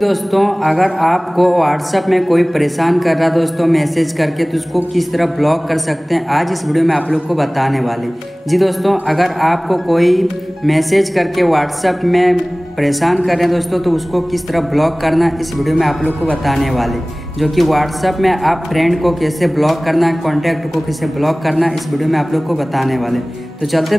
दोस्तों, अगर आपको व्हाट्सअप में कोई परेशान कर रहा दोस्तों, मैसेज करके तो उसको किस तरह ब्लॉक कर सकते हैं? आज इस वीडियो में आप लोग को बताने वाले जी दोस्तों, अगर आपको कोई मैसेज करके व्हाट्सअप में परेशान कर रहे हैं दोस्तों तो उसको किस तरह ब्लॉक करना इस वीडियो में आप लोग को बताने वाले जो कि व्हाट्सअप में आप फ्रेंड को कैसे ब्लॉक करना कॉन्टैक्ट को कैसे ब्लॉक करना इस वीडियो में आप लोग को बताने वाले तो चलते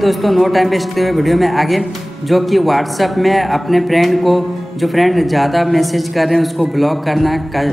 दोस्तों नो टाइम वेस्ट हुए वीडियो में आगे। जो कि व्हाट्सअप में अपने फ्रेंड को जो फ्रेंड ज़्यादा मैसेज कर रहे हैं उसको ब्लॉक करना कर,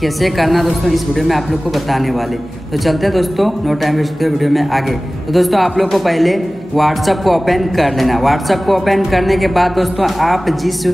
कैसे करना दोस्तों इस वीडियो में आप लोग को बताने वाले। तो चलते हैं दोस्तों नो टाइम वेस्ट हुए वीडियो में आगे। तो दोस्तों आप लोग को पहले व्हाट्सअप को ओपन कर लेना। व्हाट्सअप को ओपन करने के बाद दोस्तों आप जिस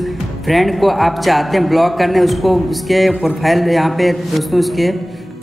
फ्रेंड को आप चाहते हैं ब्लॉक करने उसको उसके प्रोफ़ाइल यहाँ पे दोस्तों उसके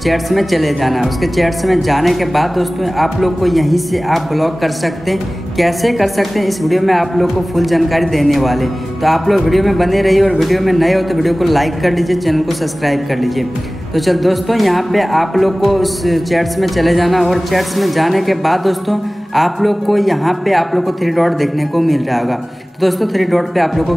चैट्स में चले जाना। उसके चैट्स में जाने के बाद दोस्तों, आप लोग को यहीं से आप ब्लॉक कर सकते हैं। कैसे कर सकते हैं, इस वीडियो में आप लोग को फुल जानकारी देने वाले। तो आप लोग वीडियो में बने रहिए और वीडियो में नए हो तो वीडियो को लाइक कर लीजिए चैनल को सब्सक्राइब कर लीजिए तो चल दोस्तों, यहाँ पे आप लोग को उस चैट्स में चले जाना और चैट्स में जाने के बाद दोस्तों, आप लोग को यहाँ पे आप लोग को थ्री डॉट देखने को मिल रहा होगा। दोस्तों थ्री डॉट पे आप लोगों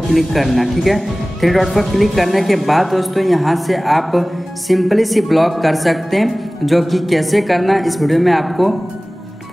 को क्लिक करना, ठीक है? थ्री डॉट पर क्लिक करने के बाद दोस्तों, यहाँ से आप सिंपली सी ब्लॉक कर सकते हैं, जो कि कैसे करना इस वीडियो में आपको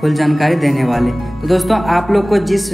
फुल जानकारी देने वाले। तो दोस्तों, आप लोग को जिस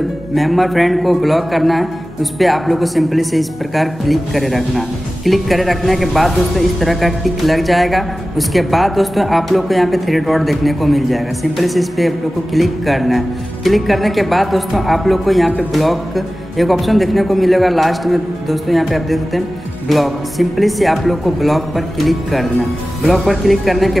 मेंबर फ्रेंड को ब्लॉक करना है, उस पर आप लोग को सिंपली से इस प्रकार क्लिक करे रखना क्लिक करे रखने के बाद दोस्तों, इस तरह का टिक लग जाएगा। उसके बाद दोस्तों, आप लोग को यहाँ पे थ्री डॉट देखने को मिल जाएगा। सिंपली से इस पर आप लोग को क्लिक करना है। क्लिक करने के बाद दोस्तों, आप लोग को यहाँ पे ब्लॉक एक ऑप्शन देखने को मिलेगा लास्ट में। दोस्तों, यहाँ पे आप देख सकते हैं। ब्लॉक सिंपली से आप लोग को ब्लॉक पर क्लिक कर देना ब्लॉक पर क्लिक करने के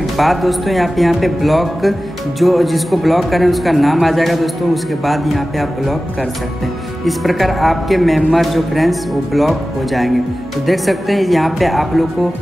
बाद दोस्तों यहाँ पे यहाँ पे ब्लॉक जो जिसको ब्लॉक करें उसका नाम आ जाएगा दोस्तों, उसके बाद यहाँ पे आप ब्लॉक कर सकते हैं। इस प्रकार आपके मेंबर जो फ्रेंड्स वो ब्लॉक हो जाएँगे। तो देख सकते हैं, यहाँ पे आप लोग को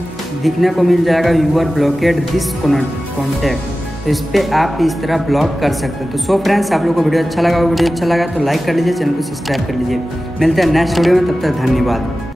दिखने को मिल जाएगा you are blocked this contact तो इस पर आप इस तरह ब्लॉक कर सकते हैं। तो सो फ्रेंड्स आप लोग को वीडियो अच्छा लगा, वीडियो अच्छा लगा तो लाइक कर लीजिए, चैनल को सब्सक्राइब कर लीजिए। मिलते हैं नेक्स्ट वीडियो में, तब तक धन्यवाद।